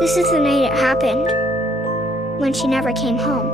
This is the night it happened. When she never came home.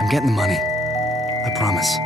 I'm getting the money. I promise.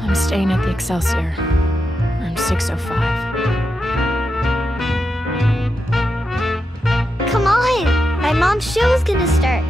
I'm staying at the Excelsior, room 605. Mom's show is gonna start.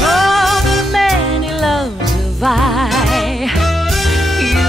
Oh, many loves I. You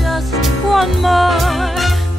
just one more.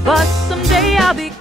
But someday I'll be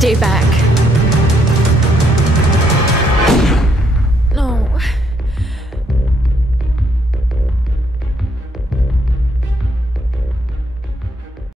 Stay back.